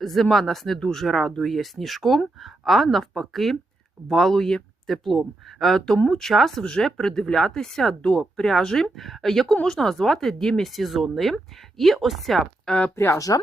зима нас не дуже радує сніжком, а навпаки, балує теплом. Е, Тому час вже придивлятися до пряжі, яку можна назвати демісезонною. І ось ця е, пряжа.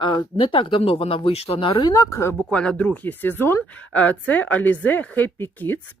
Е, Не так давно вона вийшла на ринок, е, буквально другий сезон. Е, Це Alize Happy Kids.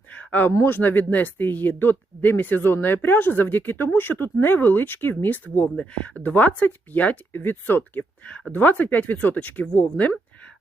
Можна віднести її до демісезонної пряжі завдяки тому, що тут невеличкий вміст вовни 25%. 25% вовни,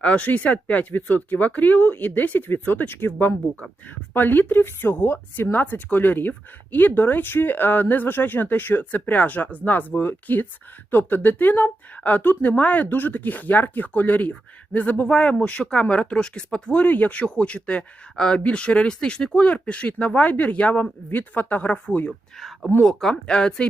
65% акрилу і 10% бамбука. В палітрі всього 17 кольорів. І, до речі, е, незважаючи на те, що це пряжа з назвою Kids, тобто дитина, е, тут немає дуже таких ярких кольорів. Не забуваємо, що камера трошки спотворює. Якщо хочете е, більш реалістичний колір, пишіть на Viber, я вам відфотографую. Мока, е, цей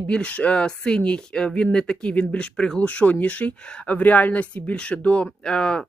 більш е, синій, е, він не такий, він більш приглушеніший, в реальності більше до е,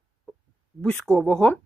бузькового.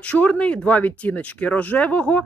Чорний, два відтіночки рожевого,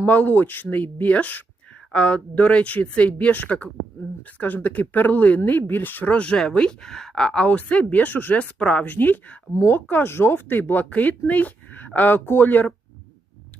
молочний біж. Е, До речі, цей як, скажімо такий, перлинний, більш рожевий, а ось цей біж уже справжній, мока, жовтий, блакитний колір,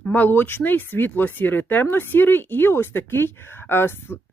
молочний, світло-сірий, темно-сірий і ось такий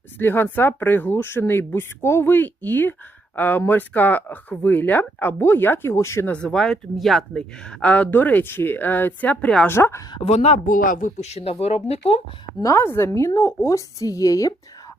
сліганця приглушений бузьковий і морська хвиля, або як його ще називають м'ятний. Е, До речі, е, ця пряжа вона була випущена виробником на заміну ось цієї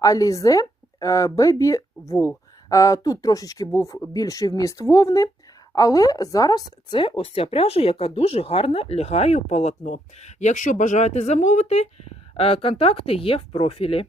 Alize е, Baby Wool. Е, Тут трошечки був більший вміст вовни, але зараз це ось ця пряжа, яка дуже гарно лягає у полотно. Якщо бажаєте замовити, е, контакти є в профілі.